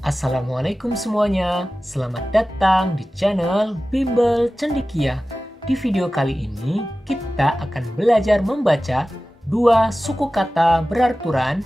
Assalamualaikum semuanya, selamat datang di channel Bimbel Cendikia. Di video kali ini kita akan belajar membaca dua suku kata beraturan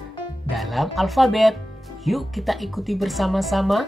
dalam alfabet. Yuk kita ikuti bersama-sama.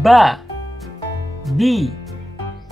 Ba, bi,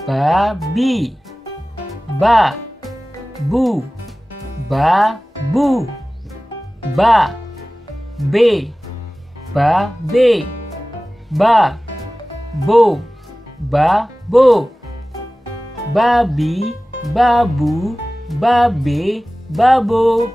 babi, ba, bu, babu, ba, be, ba be. Ba bo. Ba bo. Babi babu babe babo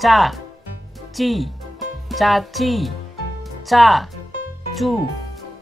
ca ci caci ca cu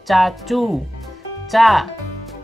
cacu ca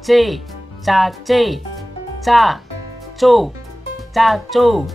ce cace ca co caco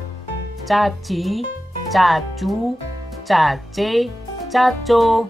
caci cacu cace, caco.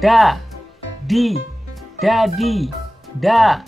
Da, di, dadi, da,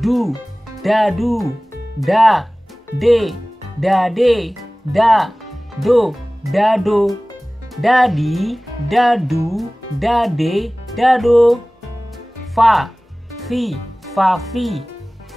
du, dadu, da, de, dade, da, do, dado, dadi, dadu, dade, dado. Fa, fi, fa fi,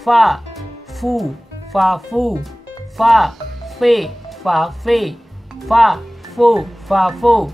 fa, fu, fa fu, fa, fe, fa fe, fa fa, fa,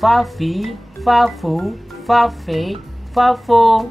fa, fi, fa, fu, fa, fe, fa, fo,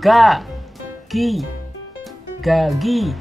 Ga, ki, gagi,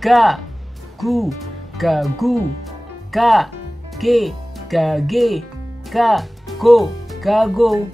ga, gu, gagu, ga, que, gague, ga, go, gago.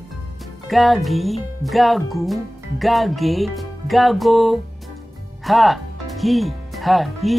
Gagi, gagu, gague, gago. Ha, hi, ha, hi,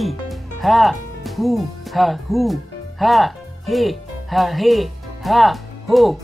ha, hu, ha, hu, ha, he, ha he, ha ho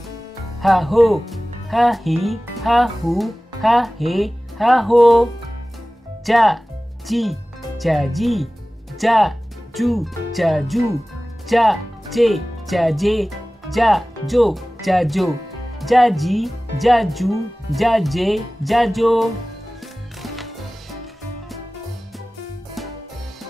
ha ho, ha he ha hu, ha he, ha ho. जा जी जा जी जा जू जा जू जा चे जा जे जा जो जा जो जा जी जा जू जा जे जा जो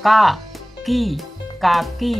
का की काकी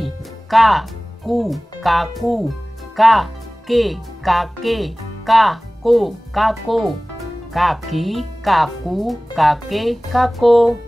का ku kaku ka ke kake kako kako. Kaki kaku kake kako.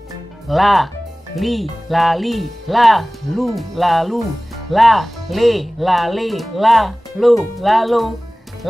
La li lali la lu lalu la le lale la lo lalo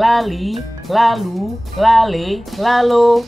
lali lalu lale lalo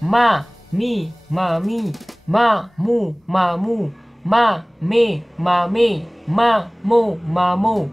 ma mi mami ma mu mamu ma me mame ma mo mamo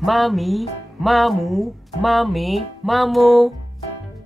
mami mamu mame mamo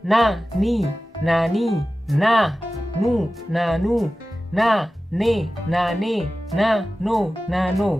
na ni nani na nu nanu na ne nane na no nano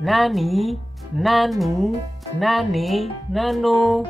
nani nanu nane nano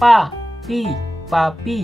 pa pi papi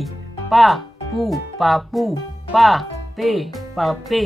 pa pu papu pa pe pape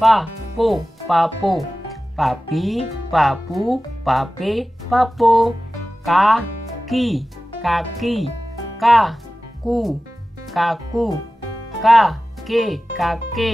pa po papo. Papi papu pape papo. Kaki kaki. Kaku kaku. Kake kake.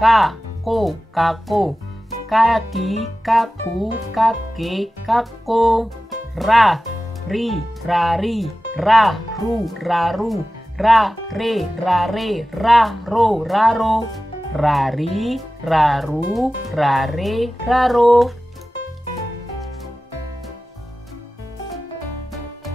Kako kako. Kaki kaku kake kako. Ra ri rari ra ru raru ra re ra ro raro rari raru rare raro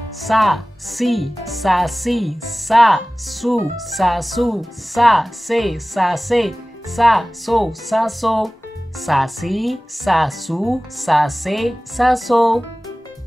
sa si sa si sa su sa su sa se sa se sa so sa so. Sa si sa su sa se sa so.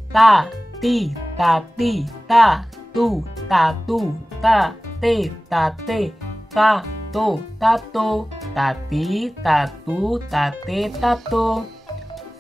Ta ti ta ti ta tu ta tu ta te ta te ta to ta to ta ti ta tu ta te ta to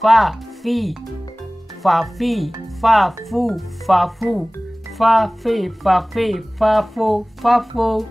fa fi fa fi fa fu fa fu. Fa fe fa fe fa fo fa fo.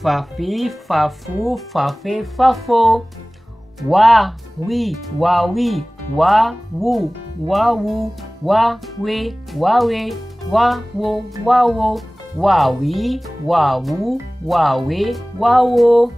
Fa fi fa fu fa fe fa fo. Wa wi wa wi wa wu wa wu wa we wa we wa wo wa wo wa wi wa wu wa we wa wo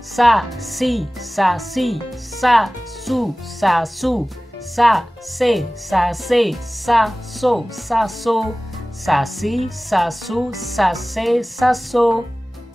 sa si sa si sa su sa su sa se sa se sa so sa so sasi, sasu, sase, saso.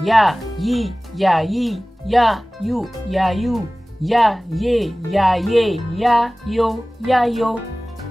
Ya, yi, ya yi, ya yu, ya yu. Ya, ye, ya ye, ya yo, ya yo.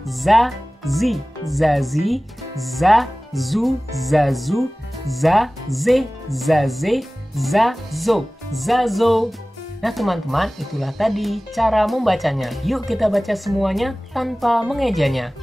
Za, zi, zazi, za, zu, zazu, za, ze, zaze, za, zo, zazo. Nah teman-teman itulah tadi cara membacanya. Yuk kita baca semuanya tanpa mengejanya.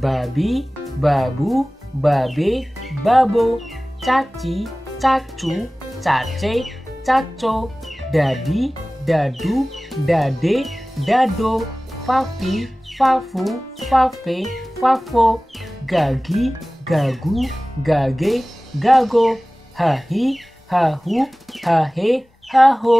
Babi, babu, babe, babo, caci, cacu, cace, caco, dadi, dadu, dade, dado, fafi, fafu, fafe, fafo, gagi, gagu, gage, gago, hahi, hahu, hahe, haho,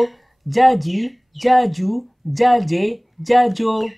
jaji, jaju, jaje, jajo.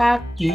Kaki,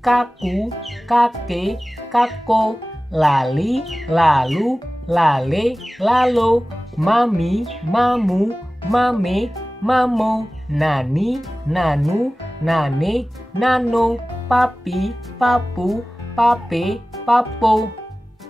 kaku, kake, kako, lali, lalu, lale, lalo, mami, mamu, mame, mamo, nani, nanu, nane, nano, papi, papu, pape, papo,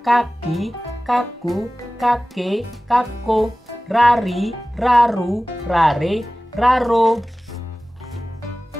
kaki, kaku, kake, kako, rari, raru, rare, raro.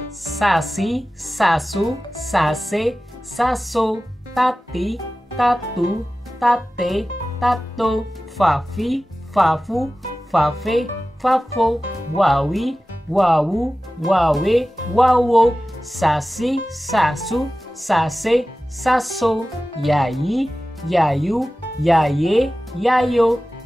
Sasi, sasu, sase, saso, tati, tatu, tate, tato, fafi, fafu, fafe, fafo, wawi, wawu, wawe, wawo, sasi, sasu, sase, saso, yayi, yayu, yaye, yayo,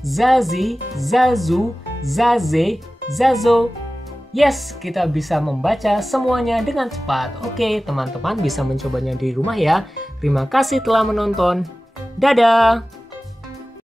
zazi, zazu, zaze, zazo. Yes, kita bisa membaca semuanya dengan cepat. Oke, teman-teman bisa mencobanya di rumah ya. Terima kasih telah menonton. Dadah!